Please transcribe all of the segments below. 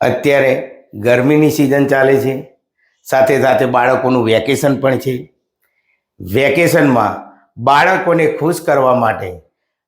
અત્યારે ગરમીની સિઝન ચાલે છે. સાથે સાથે બાળકોનું વેકેશન પણ છે. વેકેશનમાં બાળકોને ખુશ કરવા માટે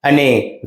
અને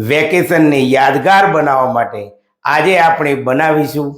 વેકેશનને યાદગાર બનાવવા માટે આજે આપણે બનાવીશું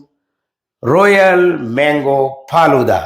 royal mango falooda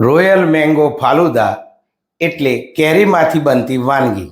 royal mango falooda એટલે કેરીમાંથી બનતી વાનગી,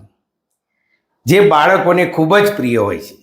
જે બાળકોને ખૂબ જ પ્રિય હોય છે.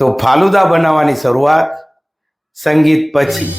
તો ફાલુદા બનાવવાની શરૂઆત સંગીત પછી.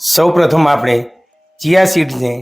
સૌ પ્રથમ આપણે ચિયા સીડ્સને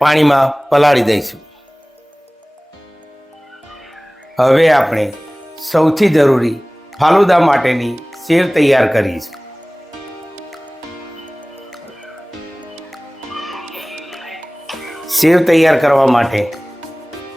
પાણીમાં પલાળી દઈશું. હવે આપણે સૌથી જરૂરી ફાલુદા માટેની સેવ તૈયાર કરીશું. સેવ તૈયાર કરવા માટે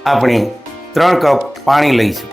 આપણે ત્રણ કપ પાણી લઈશું.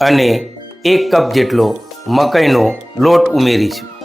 અને એક કપ જેટલો મકાઈનો લોટ ઉમેરીશું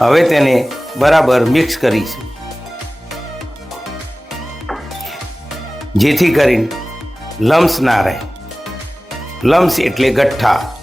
હવે તેને બરાબર મિક્સ કરીશું. જેથી કરીને લમ્સ ના રહે. લમ્સ એટલે ગઠ્ઠા.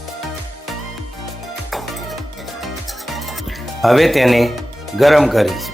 હવે તેને ગરમ કરીશું.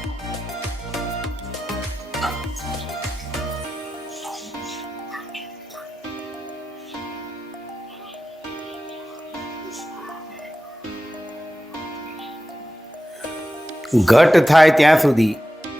ઘટ થાય ત્યાં સુધી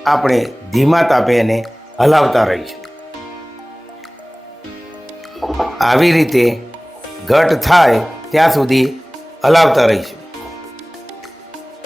આપણે ધીમા તાપે એને હલાવતા રહીશું. આવી રીતે ઘટ થાય ત્યાં સુધી હલાવતા રહીશું.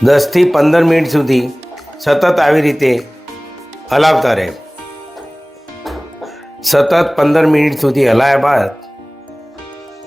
દસથી પંદર મિનિટ સુધી સતત આવી રીતે હલાવતા રહે સતત પંદર મિનિટ સુધી હલાવ્યા બાદ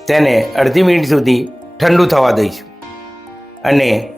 તેને અડધી મિનિટ સુધી ઠંડુ થવા દઈશું. અને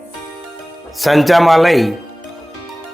સંચામાં લઈ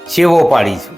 સેવો પાડીશું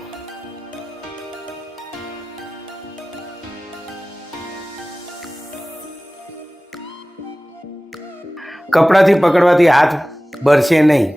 કપડાથી પકડવાથી હાથ બરશે નહીં.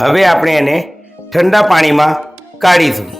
હવે આપણે એને ઠંડા પાણીમાં કાઢીશું.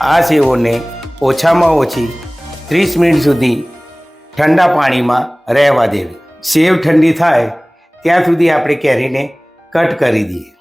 આ સેવોને ઓછામાં ઓછી ત્રીસ મિનિટ સુધી ઠંડા પાણીમાં રહેવા દેવી. સેવ ઠંડી થાય, ત્યાં સુધી આપણે કેરીને કટ કરી દઈએ.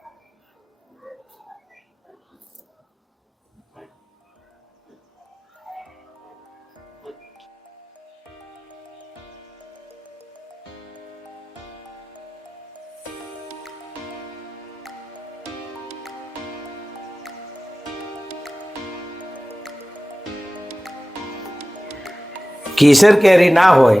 કેસર કેરી ના હોય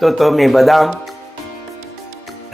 તો તમે બદામ,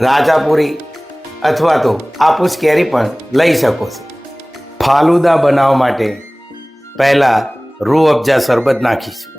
રાજાપુરી અથવા તો આપુસ કેરી પણ લઈ શકો છો. ફાલુદા બનાવવા માટે પહેલાં રૂ અબજા શરબત નાખીશું.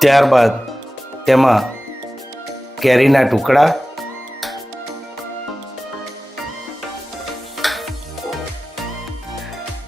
ત્યારબાદ તેમાં કેરીના ટુકડા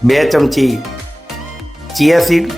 બે ચમચી ચિયા સીડ,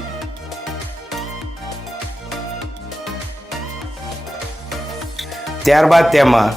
ત્યારબાદ તેમાં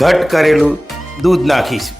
ઘટ કરેલું દૂધ નાખીશું.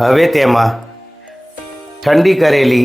હવે તેમાં ઠંડી કરેલી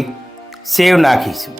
સેવ નાખીશું.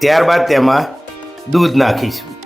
ત્યારબાદ તેમાં દૂધ નાખીશું.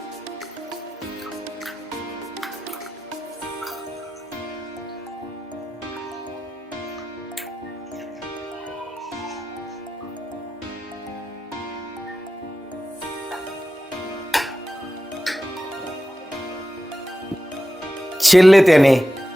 છેલ્લે તેને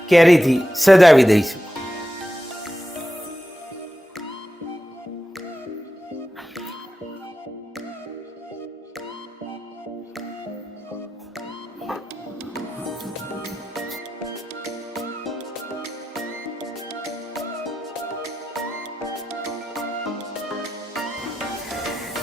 કેરીથી સજાવી દઈશું.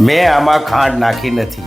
મેં આમાં ખાંડ નાખી નથી.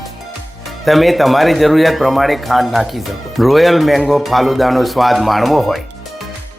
તમે તમારી જરૂરિયાત પ્રમાણે ખાંડ નાખી શકો. રોયલ મેંગો ફાલુદાનો સ્વાદ માણવો હોય,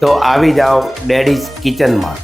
તો આવી જાઓ ડેડીઝ કિચનમાં.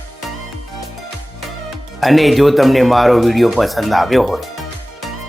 અને જો તમને મારો વીડિયો પસંદ આવ્યો હોય,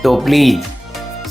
તો પ્લીઝ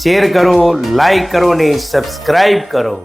શેર કરો, લાઈક કરો ને સબસ્ક્રાઈબ કરો.